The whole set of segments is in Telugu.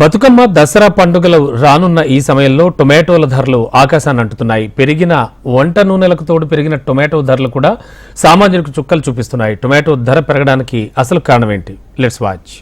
బతుకమ్మ దసరా పండుగలు రానున్న ఈ సమయంలో టొమాటోల ధరలు ఆకాశాన్ని అంటుతున్నాయి. పెరిగిన వంట నూనెలకు తోడు పెరిగిన టొమాటో ధరలు కూడా సామాన్యులకు చుక్కలు చూపిస్తున్నాయి. టొమాటో ధర పెరగడానికి అసలు కారణం ఏంటి లెట్స్ వాచ్.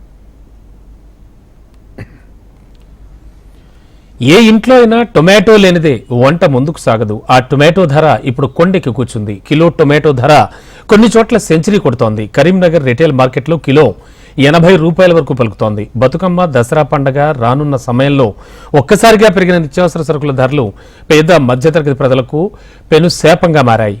ఏ ఇంట్లో అయినా టొమాటో లేనిదే వంట ముందుకు సాగదు. ఆ టొమాటో ధర ఇప్పుడు కొండెక్కి కూర్చుంది. కిలో టొమాటో ధర కొన్ని చోట్ల సెంచరీ కొడుతోంది. కరీంనగర్ రిటైల్ మార్కెట్లో కిలో ఎనభై రూపాయల వరకు పలుకుతోంది. బతుకమ్మ దసరా పండగ రానున్న సమయంలో ఒక్కసారిగా పెరిగిన నిత్యావసర సరుకుల ధరలు పేద మధ్యతరగతి ప్రజలకు పెను శాపంగా మారాయి.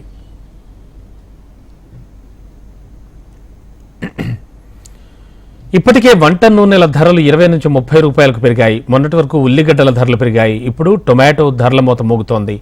ఇప్పటికే వంట నూనెల ధరలు ఇరవై నుంచి ముప్పై రూపాయలకు పెరిగాయి. మొన్నటి వరకు ఉల్లిగడ్డల ధరలు పెరిగాయి. ఇప్పుడు టొమాటో ధరల మూత మోగుతోంది.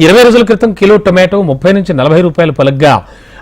ఇరవై రోజుల క్రితం కిలో టొమాటో ముప్పై నుంచి నలభై రూపాయలు పలగ్గా.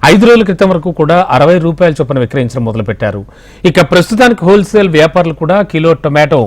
ఐదు రోజుల క్రితం వరకు కూడా అరవై రూపాయల చొప్పున విక్రయించడం మొదలుపెట్టారు. ఇక ప్రస్తుతానికి హోల్సేల్ వ్యాపారులు కూడా కిలో టొమాటో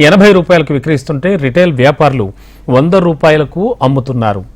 ఎనభై రూపాయలకు విక్రయిస్తుంటే రిటైల్ వ్యాపారులు వంద రూపాయలకు అమ్ముతున్నారు.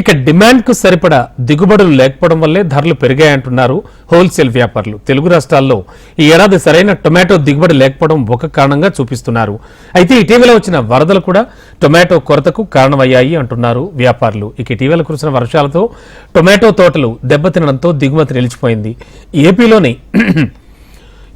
ఇక డిమాండ్కు సరిపడా దిగుబడులు లేకపోవడం వల్లే ధరలు పెరిగాయంటున్నారు హోల్సేల్ వ్యాపారులు. తెలుగు రాష్ట్రాల్లో ఈ ఏడాది సరైన టొమాటో దిగుబడి లేకపోవడం ఒక కారణంగా చూపిస్తున్నారు. అయితే ఇటీవల వచ్చిన వరదలు కూడా టొమాటో కొరతకు కారణమయ్యాయి అంటున్నారు వ్యాపారులు. ఇక ఇటీవల కురిసిన వర్షాలతో టొమాటో తోటలు దెబ్బతినడంతో దిగుమతి నిలిచిపోయింది. ఏపీలోని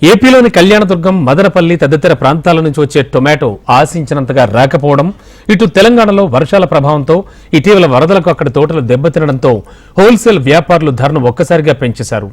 ఏపీలోని కళ్యాణదుర్గం మదనపల్లి తదితర ప్రాంతాల నుంచి వచ్చే టొమాటో ఆశించినంతగా రాకపోవడం ఇటు తెలంగాణలో వర్షాల ప్రభావంతో ఇటీవల వరదలకు అక్కడి తోటలు దెబ్బతినడంతో హోల్సేల్ వ్యాపారులు ధరను ఒక్కసారిగా పెంచేశారు.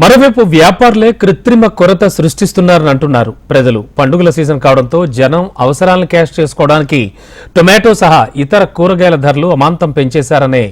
మరోవైపు వ్యాపారులే కృత్రిమ కొరత సృష్టిస్తున్నారని అంటున్నారు ప్రజలు. పండుగల సీజన్ కావడంతో జనం అవసరాలను క్యాష్ చేసుకోవడానికి టొమాటో సహా ఇతర కూరగాయల ధరలు అమాంతం పెంచేశారనే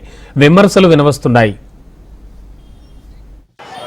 విమర్శలు వినవస్తున్నాయి.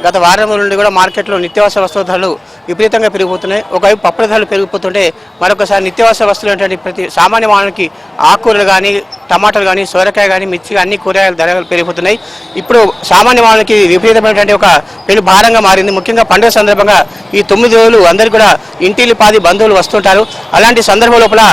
గత వారం నుండి కూడా మార్కెట్లో నిత్యావసర వస్తువుల ధరలు విపరీతంగా పెరిగిపోతున్నాయి. ఒకవైపు పప్పుల ధరలు పెరిగిపోతుంటే మరొకసారి నిత్యావసర వస్తువులు ఏంటంటే ప్రతి సామాన్య మానవునికి ఆకుకూరలు కానీ టమాటాలు కానీ సోరకాయ కానీ మిర్చి అన్ని కూరగాయల ధరలు పెరిగిపోతున్నాయి. ఇప్పుడు సామాన్య మానవునికి విపరీతమైనటువంటి ఒక పెను భారంగా మారింది. ముఖ్యంగా పండుగ సందర్భంగా ఈ తొమ్మిది రోజులు అందరూ కూడా ఇంటిల్లి పాది బంధువులు వస్తుంటారు. అలాంటి సందర్భం లోపల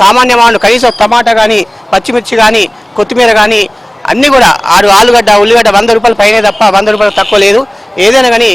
సామాన్య మానవుడు కనీసం టమాటా కానీ పచ్చిమిర్చి కానీ కొత్తిమీర కానీ అన్నీ కూడా ఆరు ఆలుగడ్డ ఉల్లిగడ్డ వంద రూపాయలు పైనే తప్ప వంద రూపాయలు తక్కువ లేదు. ఏదైనా కానీ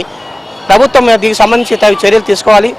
ప్రభుత్వం దీనికి సంబంధించి తగు చర్యలు తీసుకోవాలి.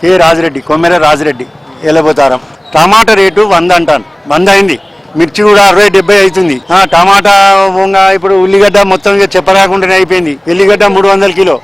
K Rajireddy Kommera Rajireddy Elabotharam tomato rate వంద అంటాను. వంద అయింది. మిర్చి కూడా అరవై డెబ్బై అవుతుంది. టమాటా వంగ ఇప్పుడు ఉల్లిగడ్డ మొత్తం చెప్పరాకుండానే అయిపోయింది. ఉల్లిగడ్డ మూడు వందల కిలో.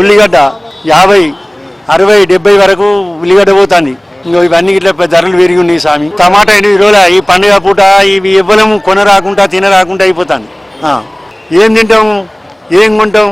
ఉల్లిగడ్డ యాభై అరవై డెబ్బై వరకు ఉల్లిగడ్డ పోతుంది. ఇంకో ఇవన్నీ ఇట్లా ధరలు పెరిగి ఉన్నాయి స్వామి. టమాటా ఎనిమిది రోజుల ఈ పండుగ పూట ఇవి ఇవ్వలేము కొనరాకుండా తినరాకుండా అయిపోతాను ఏం తింటాము? ఏం కొంటాం?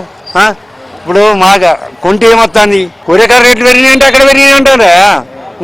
ఇప్పుడు మాగా కొంటే ఏమొస్తుంది కూరగాయల రేట్లు పెరిగినాయి అంటే అక్కడ పెరిగినాయి అంటారా?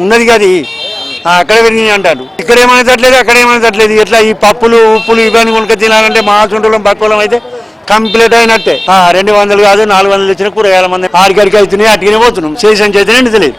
ఉన్నది కాదు. అక్కడ పెరిగినాయి అంటారు. ఇక్కడ ఏమనేటట్లేదు అక్కడ ఏమనేటట్లేదు ఎట్లా ఈ పప్పులు ఉప్పులు ఇవన్నీ కొనుక తినాలంటే మా చుంటూలం బక్కులం అయితే కంప్లీట్ అయినట్టే. రెండు వందలు కాదు నాలుగు వందలు ఇచ్చిన కూరగాయల మంది ఆడికాడికి అవుతున్నాయి అటుకనే పోతున్నాం. చేసిన చేతనే తెలియదు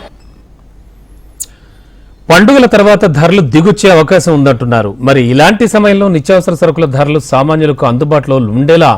పండుగల తర్వాత ధరలు దిగుచ్చే అవకాశం ఉందంటున్నారు. మరి ఇలాంటి సమయంలో నిత్యావసర సరుకుల ధరలు సామాన్యులకు అందుబాటులో ఉండేలా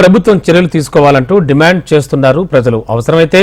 ప్రభుత్వం చర్యలు తీసుకోవాలంటూ డిమాండ్ చేస్తున్నారు ప్రజలు. అవసరమైతే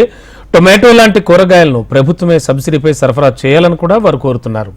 టొమాటో లాంటి కూరగాయలను ప్రభుత్వమే సబ్సిడీపై సరఫరా చేయాలని కూడా వారు కోరుతున్నారు.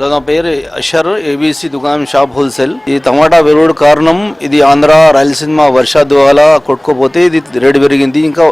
నా పేరు అషర్ ఏబీసీ దుకాణం షాప్ హోల్సేల్. ఈ టమాటా పెరుగుడు కారణం ఇది ఆంధ్ర రాయలసీమ వర్షా ద్వారా కొట్టుకోపోతే ఇది రేటు పెరిగింది. ఇంకా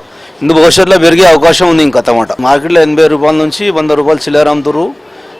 ఇందు భవిష్యత్తులో పెరిగే అవకాశం ఉంది ఇంకా టమాటా మార్కెట్లో ఎనభై రూపాయల నుంచి వంద రూపాయలు చిల్లర అమ్ముతారు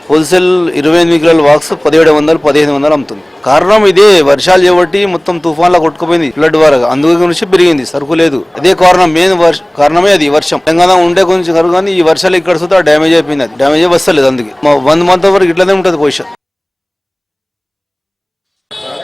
హోల్సేల్ ఇరవై ఎనిమిది కిలోల బాక్స్ పదిహేడు వందలు పదిహేను వందలు అమ్ముతుంది. కారణం ఇదే వర్షాలు చేపట్టి మొత్తం తుఫాన్లా కొట్టుకుపోయింది ఫ్లడ్ వరకు. అందు గురించి పెరిగింది సరుకు లేదు. అదే కారణం మెయిన్ కారణమే అది వర్షం. తెలంగాణ ఉండే కొంచెం సరుకు కానీ ఈ వర్షాలు ఇక్కడ చూస్తే డ్యామేజ్ అయిపోయింది అది. డ్యామేజ్ వస్తలేదు అందుకే. మా వన్ మంత్ వరకు ఇట్లనే ఉంటుంది పొజిషన్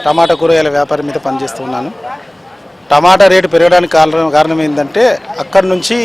టమాటా కూరగాయల వ్యాపారం మీద పనిచేస్తున్నాను టమాటా రేటు పెరగడానికి కారణం కారణం ఏంటంటే అక్కడ నుంచి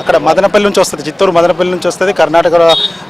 అక్కడ మదనపల్లి నుంచి వస్తుంది చిత్తూరు మదనపల్లి నుంచి వస్తుంది కర్ణాటక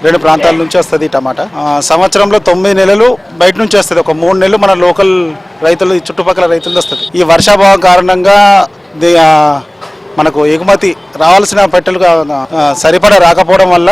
రెండు ప్రాంతాల నుంచి వస్తుంది ఈ టమాటా. సంవత్సరంలో తొమ్మిది నెలలు బయట నుంచి వస్తుంది. ఒక మూడు నెలలు మన లోకల్ రైతులు చుట్టుపక్కల రైతులు వస్తుంది. ఈ వర్షాభావం కారణంగా మనకు ఎగుమతి రావాల్సిన పెట్టెలు సరిపడా రాకపోవడం వల్ల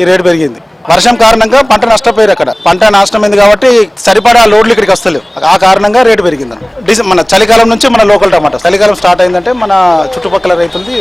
ఈ రేటు పెరిగింది. వర్షం కారణంగా పంట నష్టపోయారు అక్కడ. పంట నాశనమైంది కాబట్టి సరిపడా లోడ్లు ఇక్కడికి వస్తలేవు. ఆ కారణంగా రేటు పెరిగింది. డిసెం మన చలికాలం నుంచి మన లోకల్ టమాటా. చలికాలం స్టార్ట్ అయిందంటే మన చుట్టుపక్కల రైతులది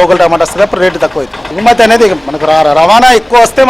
లోకల్ టమాటా వస్తుంది అప్పుడు రేటు తక్కువ అవుతుంది ఎగుమతి అనేది మనకు రవాణా ఎక్కువ వస్తే